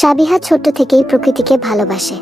সাবিহা ছোট্ট থেকেই প্রকৃতিকে ভালোবাসে।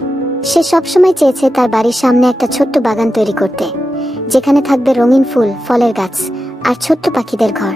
সে সবসময় চেয়েছে তার বাড়ির সামনে একটা ছোট্ট বাগান তৈরি করতে, যেখানে থাকবে রঙিন ফুল, ফলের গাছ আর ছোট্ট পাখিদের ঘর।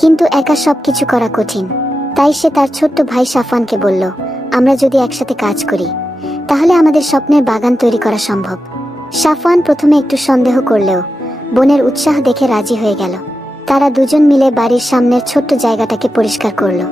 কিন্তু একা সবকিছু করা কঠিন। তাই সে তার ছোট্ট ভাই সাফানকে বলল, আমরা যদি একসাথে কাজ করি, তাহলে আমাদের স্বপ্নের বাগান তৈরি করা সম্ভব। সাফওয়ান প্রথমে একটু সন্দেহ করলেও, বোনের উৎসাহ দেখে রাজি হয়ে গেল। তারা দুজন মিলে বাড়ির সামনের ছোট্ট জায়গাটাকে পরিষ্কার করল।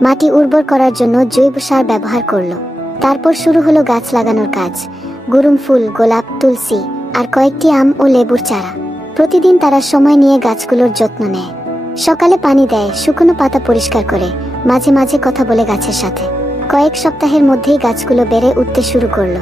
মাটি উর্বর করার জন্য জৈব সার ব্যবহার করল। তারপর শুরু হলো গাছ লাগানোর কাজ। গুরুম ফুল, গোলাপ, তুলসী আর কয়েকটি আম ও লেবুর চারা। প্রতিদিন তারা সময় নিয়ে গাছগুলোর যত্ন নেয়। সকালে পানি দেয়, শুকনো পাতা পরিষ্কার করে, মাঝে মাঝে কথা বলে গাছের সাথে। কয়েক সপ্তাহের মধ্যেই গাছগুলো বেড়ে উঠতে শুরু করল।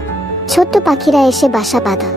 ছোট্ট পাখিরা এসে বাসা বাঁধল।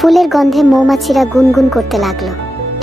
ফুলের গন্ধে মৌমাছিরা গুনগুন করতে লাগল।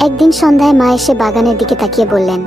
একদিন সন্ধ্যায় মা এসে বাগানের দিকে তাকিয়ে বললেন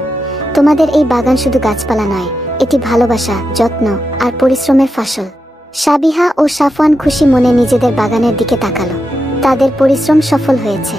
তোমাদের এই বাগান শুধু গাছপালা নয়, এটি ভালোবাসা, যত্ন আর পরিশ্রমের ফসল। সাবিহা ও সাফওয়ান খুশি মনে নিজেদের বাগানের দিকে তাকালো। তাদের পরিশ্রম সফল হয়েছে।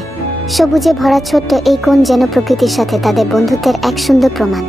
সবুজে ভরা ছোট্ট এই কোণ যেন প্রকৃতির সাথে তাদের বন্ধুত্বের এক সুন্দর প্রমাণ।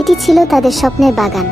এটি ছিল তাদের স্বপ্নের বাগান,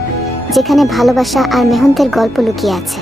যেখানে ভালোবাসা আর মেহন্তের গল্প লুকিয়ে আছে।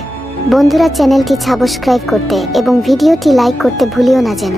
বন্ধুরা চ্যানেলটি সাবস্ক্রাইব করতে এবং ভিডিওটি লাইক করতে ভুলিও না যেন।